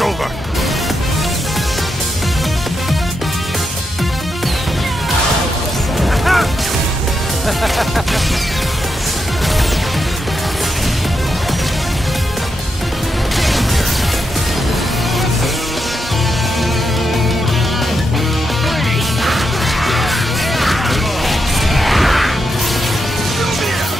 It's over. Ha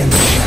in